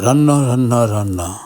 রান্না রান্না রান্না।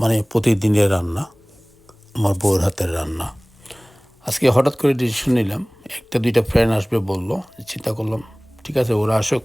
মানে প্রতিদিনের রান্না, আমার বউর হাতের রান্না। আজকে হঠাৎ করে ডিসিশন নিলাম, একটা, দুইটা ফ্রেন্ড আসবে বলল, চিন্তা করলাম, ঠিক আছে, ওরা আসুক।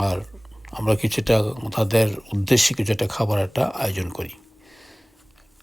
আর আমরা কিছুটা, তাদের উদ্দেশ্যে কিছু একটা খাবার একটা আয়োজন করি।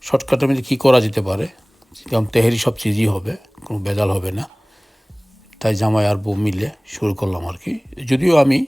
শর্টকাটের মধ্যে কী করা যেতে পারে? যেমন তেহেরি সব চিজই হবে, কোনো বেজাল হবে না। তাই জামাই আর বউ মিলে শুরু করলাম আর কি। যদিও আমি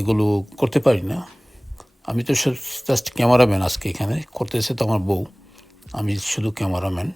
এগুলো করতে পারি না। আমি তো জাস্ট ক্যামেরাম্যান আজকে এখানে। করতেছে তো আমার বউ। আমি শুধু ক্যামেরাম্যান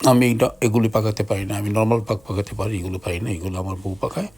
আমি এগুলি পাকাতে পারি না। আমি নর্মাল পাক পাকাতে পারি, এগুলো পারি না। এগুলো আমার বউ পাকায়,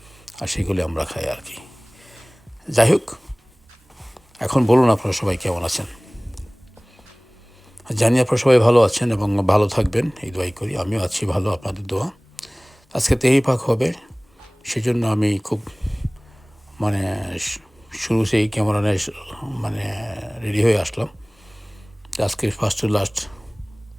আর সেগুলি আমরা খাই আর কি। যাই হোক, এখন বলুন আপনারা সবাই কেমন আছেন? জানি আপনারা সবাই ভালো আছেন এবং ভালো থাকবেন, এই দোয়াই করি। আমিও আছি ভালো, আপনাদের দোয়া। আজকে তেহি পাক হবে, সেজন্য আমি খুব মানে শুরু সেই ক্যামেরা নিয়ে মানে রেডি হয়ে আসলাম। আজকে ফার্স্ট টু লাস্ট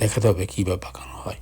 দেখাতে হবে কীভাবে পাকানো হয়।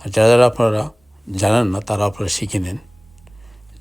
আর যারা যারা আপনারা জানেন না, তারা আপনারা শিখে নেন।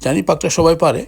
জানি পাকটা সবাই পারে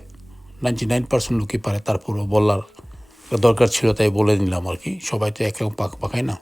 নাইনটি নাইন পার্সেন্ট লোকই পারে, তারপরও বলার দরকার ছিল তাই বলে নিলাম আর কি। সবাই তো একরকম পাক পাকায় না।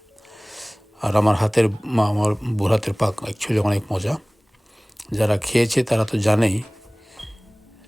আর আমার হাতের, আমার বুড় হাতের পাক অ্যাকচুয়ালি অনেক মজা। যারা খেয়েছে তারা তো জানেই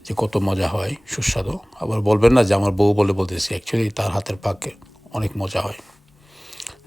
যে কত মজা হয়, সুস্বাদু। আবার বলবেন না যে আমার বউ বলে বলতেছি অ্যাকচুয়ালি তার হাতের পাকে অনেক মজা হয়।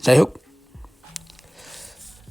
যাই হোক,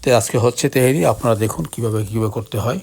তো আজকে হচ্ছে তেহেরি, আপনারা দেখুন কীভাবে কীভাবে করতে হয়।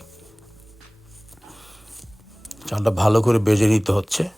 চালটা ভালো করে বেজে নিতে হচ্ছে।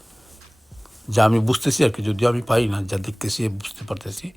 যা আমি বুঝতেছি আর কি, যদিও আমি পাই না, যা দেখতেছি, বুঝতে পারতেছি।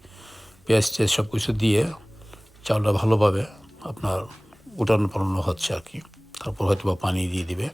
পেঁয়াজ টেয়াজ সব কিছু দিয়ে চালটা ভালোভাবে আপনার উঠানো পালানো হচ্ছে আর কি। তারপর হয়তো বা পানি দিয়ে দিবে।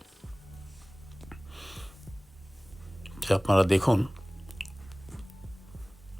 যে আপনারা দেখুন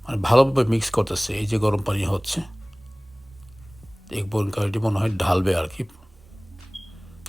মানে ভালোভাবে মিক্স করতেছে, এই যে গরম পানি হচ্ছে এক বোন কারিটি মনে হয় ঢালবে আর কি।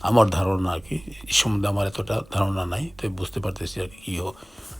আমার ধারণা আর কি এই সম্বন্ধে আমার এতটা ধারণা নাই তাই বুঝতে পারতেছি আর কি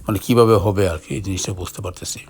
মানে কীভাবে হবে আর কি, এই জিনিসটা বুঝতে পারতেছি।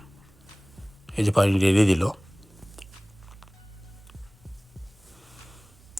এই যে পানি রেড়ে দিল।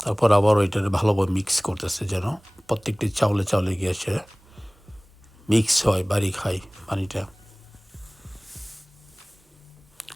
তারপর আবার ওইটা ভালোভাবে মিক্স করতেছে যেন প্রত্যেকটি চাউলে চাউলে গিয়ে সে মিক্স হয় বাড়ি খাই পানিটা।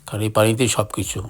কারণ এই পানিতেই সব কিছু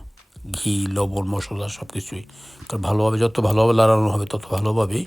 ঘি, লবণ, মশলা সব কিছুই কারণ ভালোভাবে, যত ভালোভাবে লাড়ানো হবে, তত ভালোভাবেই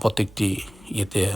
প্রত্যেকটি ইয়েতে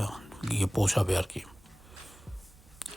গিয়ে পৌঁছাবে আর কি।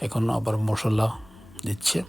এখন আবার মশলা দিচ্ছে।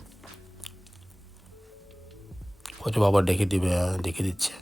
হয়তো আবার ডেকে দিবে, ডেকে দিচ্ছে।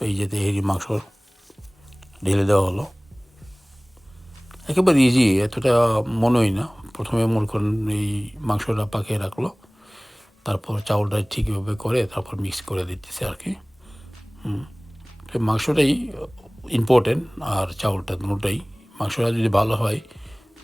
এই যে তেহেরি মাংস ঢেলে দেওয়া হলো। একেবারে ইজি এতটা মনেই না। প্রথমে মনে করেন এই মাংসটা পাকিয়ে রাখল, তারপর চাউলটা ঠিকভাবে করে তারপর মিক্স করে দিতেছে আর কি। মাংসটাই ইম্পর্টেন্ট আর চাউলটা দুটোই। মাংসটা যদি ভালো হয়,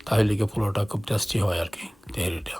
তাহলে কি পোলাওটা খুব টেস্টি হয় আর কি, তেহারিটা।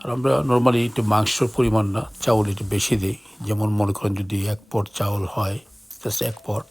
আর আমরা নর্মালি একটু মাংসর পরিমাণ না, চাউল একটু বেশি দিই। যেমন মনে করেন যদি এক পট চাউল হয় জাস্ট এক পট,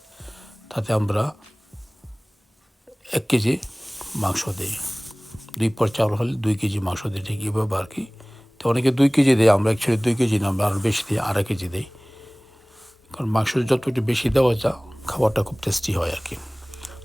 তাতে আমরা এক কেজি মাংস দিই। দুই পর চাউল হলে দুই কেজি মাংস দিই ঠিক এভাবে আর কি তো অনেকে দুই কেজি দেয়, আমরা অ্যাকচুয়ালি দুই কেজি না, আমরা আরও বেশি দিই, আড়াই কেজি দিই। কারণ মাংস যত একটু বেশি দেওয়া যা খাবারটা খুব টেস্টি হয় আর কি।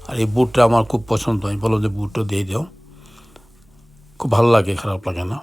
আর এই বুটটা আমার খুব পছন্দ, আমি বললাম যে বুটটা দিয়ে দাও। খুব ভালো লাগে, খারাপ লাগে না।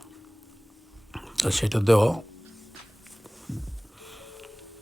তো সেটা দেওয়া।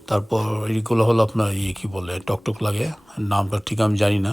তারপর এইগুলো হলো আপনার ইয়ে কী বলে, টকটক লাগে। নামটা ঠিক আমি জানি না।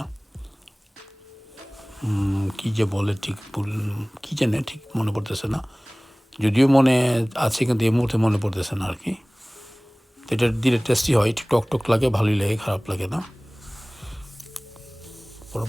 কি যে বলে ঠিক কি জানে, ঠিক মনে পড়তেছে না। যদিও মনে আছে, কিন্তু এই মুহূর্তে মনে পড়তেছে না আর কি। এটা দিলে টেস্টি হয়, একটু টক টক লাগে, ভালোই লাগে, খারাপ লাগে না।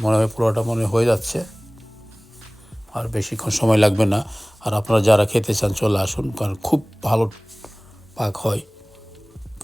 মনে হয়, পুরোটা মনে হয়ে যাচ্ছে। আর বেশিক্ষণ সময় লাগবে না। আর আপনারা যারা খেতে চান, চলে আসুন, কারণ খুব ভালো পাক হয়।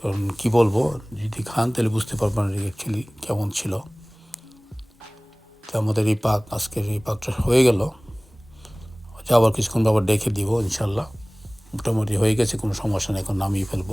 কারণ কী বলব, যদি খান, তাহলে বুঝতে পারবেন অ্যাকচুয়ালি কেমন ছিল। তো আমাদের এই পাক, আজকের এই পাকটা হয়ে গেল। হয়তো আবার কিছুক্ষণ আবার ডেকে দিব ইনশাল্লাহ মোটামুটি হয়ে গেছে, কোনো সমস্যা নেই, এখন নামিয়ে ফেলব।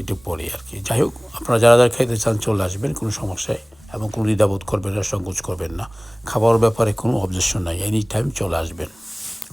একটু পরে আর কি। যাই হোক, আপনারা যারা যারা খেতে চান চলে আসবেন, কোনো সমস্যায় এবং কোনো দ্বিধাবোধ করবেন না সংকোচ করবেন না। খাবার ব্যাপারে কোনো অবজেকশন নাই এনি টাইম চলে আসবেন,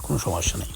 কোনো সমস্যা নেই।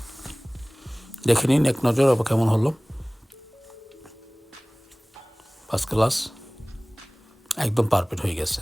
দেখে নিন, এক নজর আবার কেমন হলো? ফার্স্ট ক্লাস একদম পারফেক্ট হয়ে গেছে।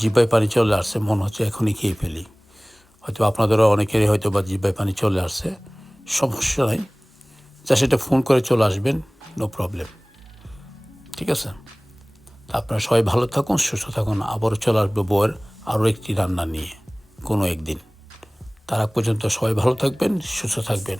জিব্বায় পানি চলে আসছে, মনে হচ্ছে এখনই খেয়ে ফেলি। হয়তো আপনাদেরও অনেকেরই হয়তো বা জিব্বায় পানি চলে আসছে, সমস্যা নাই। যা সেটা ফোন করে চলে আসবেন নো প্রবলেম ঠিক আছে? আপনারা সবাই ভালো থাকুন, সুস্থ থাকুন, আবারও চলে আসবে বউয়ের আরও একটি রান্না নিয়ে, কোনো একদিন। তার পর্যন্ত সবাই ভালো থাকবেন, সুস্থ থাকবেন।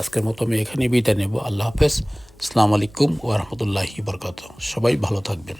আজকের মতো আমি এখানেই বিদায় নেব। আল্লাহ হাফেজ। আসসালামু আলাইকুম ওরহমতুল্লাহি বরকাত সবাই ভালো থাকবেন।